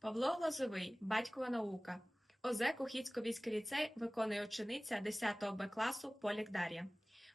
Павло Глазовий, батькова наука. ОЗ Кухіцько-Війський ліцей виконує учениця 10 Б класу Полік Дар'я.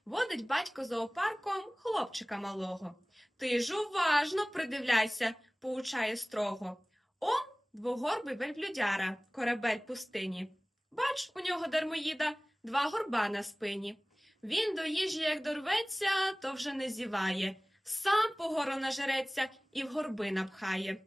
Водить батько зоопарком хлопчика малого. Ти ж уважно придивляйся, поучає строго. Он двогорбий вельблюдяра, корабель пустині. Бач, у нього дармоїда, два горба на спині. Він до їжі, як дорветься, то вже не зіває. Сам погоро нажереться і в горби напхає.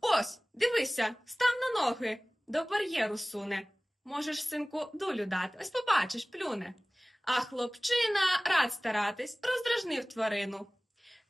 Ось, дивися, став на ноги, до бар'єру суне. Можеш, синку, дулю дати, ось побачиш, плюне. А хлопчина рад старатись, роздражнив тварину.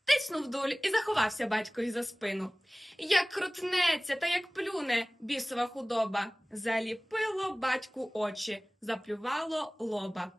Тиснув дулю і заховався батькові за спину. Як крутнеться та як плюне бісова худоба, заліпило батьку очі, заплювало лоба.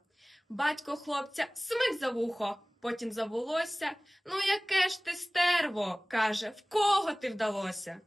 Батько хлопця смик за вухо, потім за волосся. Ну, яке ж ти стерво, каже, в кого ти вдалося?